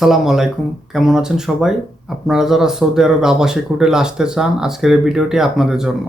আসসালামু আলাইকুম। কেমন আছেন সবাই? আপনারা যারা সৌদি আরবে আবাসিক হোটেলে আসতে চান, আজকের এই ভিডিওটি আপনাদের জন্য।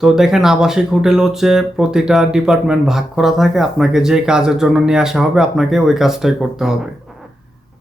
তো দেখেন, আবাসিক হোটেল হচ্ছে প্রতিটা ডিপার্টমেন্ট ভাগ করা থাকে। আপনাকে যে কাজের জন্য নিয়ে আসা হবে, আপনাকে ওই কাজটাই করতে হবে।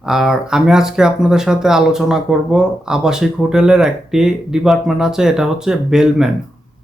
আর আমি আজকে আপনাদের সাথে আলোচনা করব আবাসিক হোটেলের একটি ডিপার্টমেন্ট আছে, এটা হচ্ছে বেলম্যান।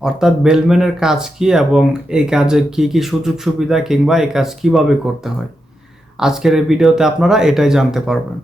অর্থাৎ বেলম্যানের কাজ কি এবং এই কাজের কি কি সুযোগ সুবিধা কিংবা এই কাজ কীভাবে করতে হয়? আজকের এই ভিডিওতে আপনারা এটাই জানতে পারবেন।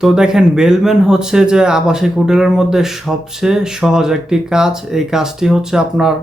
তো দেখেন, বেলম্যান হচ্ছে যে আবাসিক হোটেলের মধ্যে সবচেয়ে সহজ একটি কাজ। এই কাজটি হচ্ছে আপনার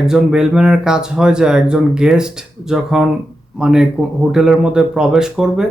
একজন বেলম্যানের কাজ হয় যে একজন গেস্ট যখন মানে হোটেলের মধ্যে প্রবেশ করবে,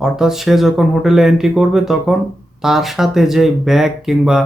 অর্থাৎ সে যখন হোটেলে এন্ট্রি করবে, তখন তার সাথে যে ব্যাগ কিংবা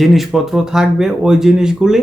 জিনিসপত্র থাকবে, ওই জিনিসগুলি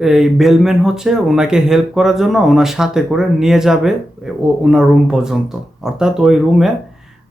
এই বেলম্যান হচ্ছে ওনাকে হেল্প করার জন্য ওনার সাথে করে নিয়ে যাবে ও ওনার রুম পর্যন্ত। অর্থাৎ ওই রুমে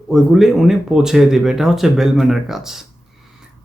ওইগুলি উনি পৌঁছে দিবে। এটা হচ্ছে বেলম্যানের কাজ।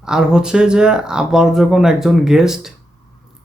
আর হচ্ছে যে আবার যখন একজন গেস্ট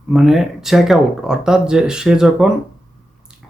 মানে চেক আউট অর্থাৎ যে সে যখন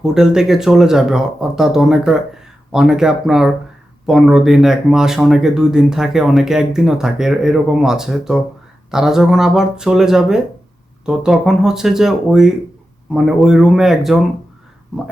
হোটেল থেকে চলে যাবে, অর্থাৎ অনেকে অনেকে আপনার পনেরো দিন, এক মাস, অনেকে দুই দিন থাকে, অনেকে একদিনও থাকে, এর- এরকমও আছে। তো তারা যখন আবার চলে যাবে তো তখন হচ্ছে যে ওই মানে ওই রুমে একজন,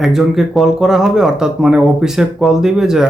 একজনকে কল করা হবে, অর্থাৎ মানে অফিসে কল দিবে যে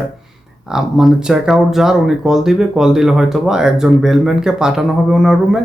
মানে চেক আউট যার, উনি কল দিবে কল দিলে হয়তো বা একজন বেলম্যানকে পাঠানো হবে ওনার রুমে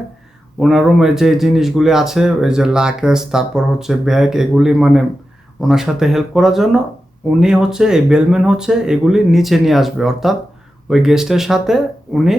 ওনার রুমে যে জিনিসগুলি আছে, ওই যে লাকেজ তারপর হচ্ছে ব্যাগ এগুলি মানে ওনার সাথে হেল্প করার জন্য, উনি হচ্ছে, এই বেলম্যান হচ্ছে, এগুলি নিচে নিয়ে আসবে। অর্থাৎ ওই গেস্টের সাথে উনি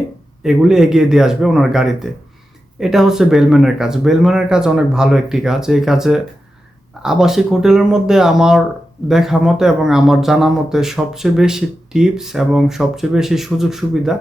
এগুলি এগিয়ে দিয়ে আসবে ওনার গাড়িতে। এটা হচ্ছে বেলম্যানের কাজ। বেলম্যানের কাজ অনেক ভালো একটি কাজ। এই কাজে আবাসিক হোটেলের মধ্যে আমার দেখা মতে এবং আমার জানা মতে সবচেয়ে বেশি টিপস এবং সবচেয়ে বেশি সুযোগ সুবিধা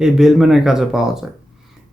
এই বেলম্যানের কাজে পাওয়া যায়।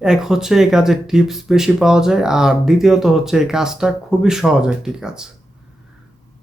এক হচ্ছে এই কাজে টিপস বেশি পাওয়া যায় আর দ্বিতীয়ত হচ্ছে এই কাজটা খুবই সহজ একটি কাজ।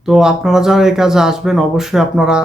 তো আপনারা যারা এই কাজে আসবেন, অবশ্যই আপনারা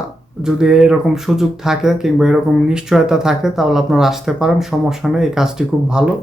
যদি এরকম সুযোগ থাকে কিংবা এরকম নিশ্চয়তা থাকে, তাহলে আপনারা আসতে পারেন। সমস্যা নেই, এই কাজটি খুব ভালো।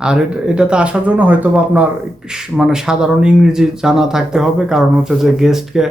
আর এটা- এটাতে আসার জন্য হয়তো আপনার মানে সাধারণ ইংরেজি জানা থাকতে হবে, কারণ হচ্ছে যে গেস্টকে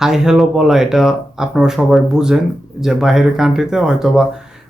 হাই হ্যালো বলা এটা আপনারা সবাই বুঝেন যে বাইরের কান্ট্রিতে হয়তো বা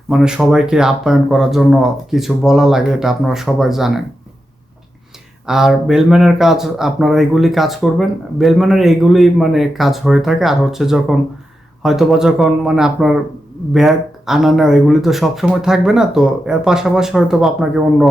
মানে সবাইকে আপ্যায়ন করার জন্য কিছু বলা লাগে, এটা আপনারা সবাই জানেন। আর বেলম্যানের কাজ, আপনারা এগুলি কাজ করবেন। বেলম্যানের এইগুলি মানে কাজ হয়ে থাকে, আর হচ্ছে যখন হয়তোবা যখন মানে আপনার ব্যাগ আনা নেওয়া এগুলি তো সবসময় থাকবে না, তো এর পাশাপাশি হয়তোবা আপনাকে অন্য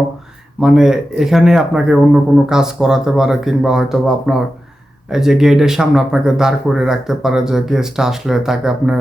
মানে এখানে আপনাকে অন্য কোনো কাজ করাতে পারে কিংবা হয়তো বা আপনার এই যে গেটের সামনে আপনাকে দাঁড় করে রাখতে পারে যে গেস্ট আসলে তাকে আপনি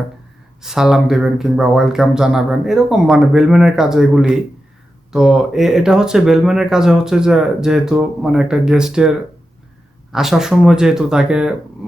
সালাম দেবেন কিংবা ওয়েলকাম জানাবেন। এরকম মানে বেলম্যানের কাজ এগুলি। তো এটা হচ্ছে বেলম্যানের কাজে হচ্ছে যে, যেহেতু মানে একটা গেস্টের আসার সময় যেহেতু তাকে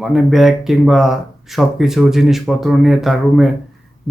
মানে ব্যাগ কিংবা সব কিছু জিনিসপত্র নিয়ে তার রুমে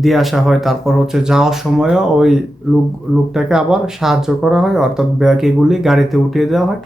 দিয়ে আসা হয়। তারপর হচ্ছে যাওয়ার সময়ও ওই লোক, লোকটাকে আবার সাহায্য করা হয়, অর্থাৎ ব্যাগ এগুলি গাড়িতে উঠিয়ে দেওয়া হয়।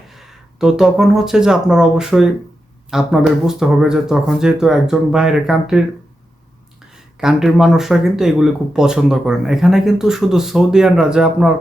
তো তখন হচ্ছে যে আপনারা অবশ্যই আপনাদের বুঝতে হবে যে তখন যেহেতু একজন বাইরের কান্ট্রির কান্ট্রির মানুষরা কিন্তু এগুলি খুব পছন্দ করেন। এখানে কিন্তু শুধু সৌদিয়ানরা যে আপনার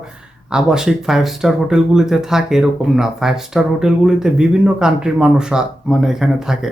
আবাসিক ফাইভ স্টার হোটেলগুলিতে থাকে এরকম না। ফাইভ স্টার হোটেলগুলিতে বিভিন্ন কান্ট্রির মানুষরা মানে এখানে থাকে।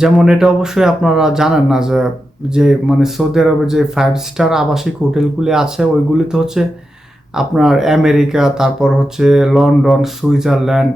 যেমন এটা অবশ্যই আপনারা জানেন না যে যে মানে সৌদি আরবে যে ফাইভ স্টার আবাসিক হোটেলগুলি আছে, ওইগুলিতে হচ্ছে আপনার আমেরিকা, তারপর হচ্ছে লন্ডন, সুইজারল্যান্ড,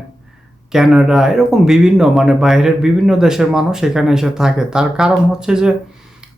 ক্যানাডা, এরকম বিভিন্ন মানে বাইরের বিভিন্ন দেশের মানুষ এখানে এসে থাকে। তার কারণ হচ্ছে যে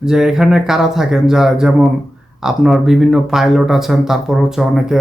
যে এখানে কারা থাকেন? যা, যেমন আপনার বিভিন্ন পাইলট আছেন, তারপর হচ্ছে অনেকে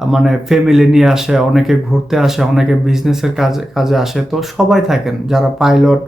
মানে ফ্যামিলি নিয়ে আসে, অনেকে ঘুরতে আসে, অনেকে বিজনেসের কাজে কাজে আসে। তো সবাই থাকেন যারা পাইলট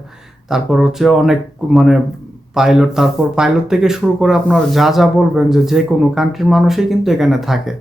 তারপর হচ্ছে অনেক মানে পাইলট তারপর পাইলট থেকে শুরু করে আপনার যা যা বলবেন যে যে কোনো কান্ট্রির মানুষই কিন্তু এখানে থাকে।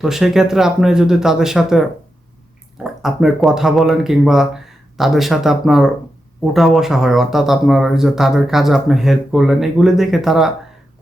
তো সেক্ষেত্রে আপনি যদি তাদের সাথে আপনার কথা বলেন কিংবা তাদের সাথে আপনার উঠা বসা হয়, অর্থাৎ আপনার ওই যে তাদের কাজে আপনি হেল্প করলেন, এগুলি দেখে তারা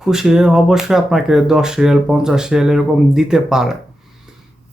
খুশি অবশ্যই আপনাকে দশ রিয়াল, পঞ্চাশ রিয়াল এরকম দিতে পারে।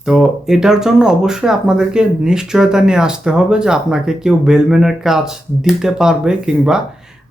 তো এটার জন্য অবশ্যই আপনাদেরকে নিশ্চয়তা নিয়ে আসতে হবে যে আপনাকে কেউ বেলম্যানের কাজ দিতে পারবে কিংবা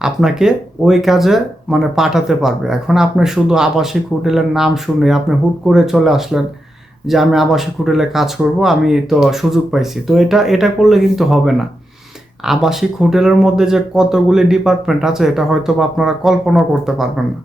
আপনাকে ওই কাজে মানে পাঠাতে পারবে। এখন আপনি শুধু আবাসিক হোটেলের নাম শুনে আপনি হুট করে চলে আসলেন যে আমি আবাসিক হোটেলে কাজ করব, আমি তো সুযোগ পাইছি। তো এটা এটা করলে কিন্তু হবে না। আবাসিক হোটেলের মধ্যে যে কতগুলি ডিপার্টমেন্ট আছে, এটা হয়তো আপনারা কল্পনা করতে পারবেন না।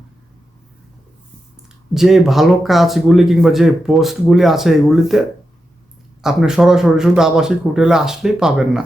যে ভালো কাজগুলি কিংবা যে পোস্টগুলি আছে এগুলিতে আপনি সরাসরি শুধু আবাসিক হোটেলে আসলেই পাবেন না।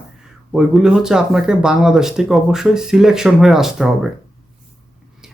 ওইগুলি হচ্ছে আপনাকে বাংলাদেশ থেকে অবশ্যই সিলেকশন হয়ে আসতে হবে।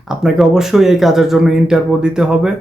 আপনাকে অবশ্যই এই কাজের জন্য ইন্টারভিউ দিতে হবে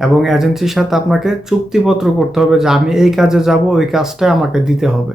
এবং এজেন্সির সাথে আপনাকে চুক্তিপত্র করতে হবে যে আমি এই কাজে যাব, ওই কাজটাই আমাকে দিতে হবে।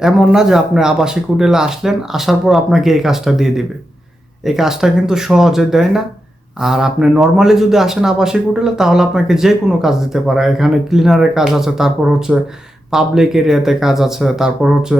এমন না যে আপনি আবাসিক হোটেলে আসলেন, আসার পর আপনাকে এই কাজটা দিয়ে দিবে। এই কাজটা কিন্তু সহজে দেয় না। আর আপনি নর্মালি যদি আসেন আবাসিক হোটেলে, তাহলে আপনাকে যে কোনো কাজ দিতে পারে। এখানে ক্লিনারের কাজ আছে, তারপর হচ্ছে পাবলিক এরিয়াতে কাজ আছে, তারপর হচ্ছে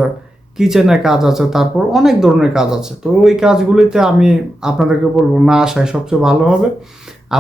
কিচেনে কাজ আছে, তারপর অনেক ধরনের কাজ আছে। তো ওই কাজগুলিতে আমি আপনাদেরকে বলব, না আসাই সবচেয়ে ভালো হবে।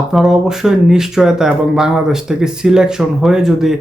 আপনারা অবশ্যই নিশ্চয়তা এবং বাংলাদেশ থেকে সিলেকশন হয়ে যদি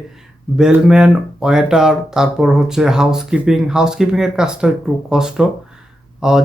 বেলম্যান ওয়েটার তারপর হচ্ছে হাউসকিপিং হাউসকিপিংয়ের কাজটা একটু কষ্ট।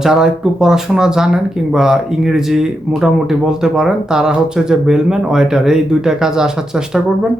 যারা একটু পড়াশোনা জানেন কিংবা ইংরেজি মোটামুটি বলতে পারেন, তারা হচ্ছে যে বেলম্যান ওয়েটার এই দুইটা কাজে আসার চেষ্টা করবেন।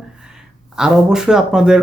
আর অবশ্যই আপনাদের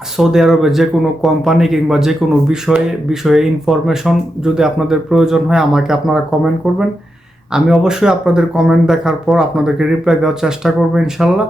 সৌদি আরবে যে কোনো কোম্পানি কিংবা যে কোনো বিষয়ে বিষয়ে ইনফরমেশন যদি আপনাদের প্রয়োজন হয়, আমাকে আপনারা কমেন্ট করবেন। আমি অবশ্যই আপনাদের কমেন্ট দেখার পর আপনাদেরকে রিপ্লাই দেওয়ার চেষ্টা করব ইনশাল্লাহ।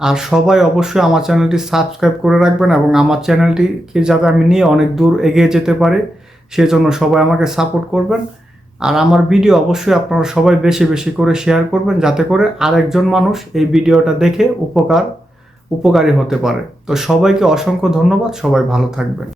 আর সবাই অবশ্যই আমার চ্যানেলটি সাবস্ক্রাইব করে রাখবেন এবং আমার চ্যানেলটিকে যাতে আমি নিয়ে অনেক দূর এগিয়ে যেতে পারি সেই জন্য সবাই আমাকে সাপোর্ট করবেন। আর আমার ভিডিও অবশ্যই আপনারা সবাই বেশি বেশি করে শেয়ার করবেন, যাতে করে আরেকজন মানুষ এই ভিডিওটা দেখে উপকার উপকারী হতে পারে। তো সবাইকে অসংখ্য ধন্যবাদ। সবাই ভালো থাকবেন।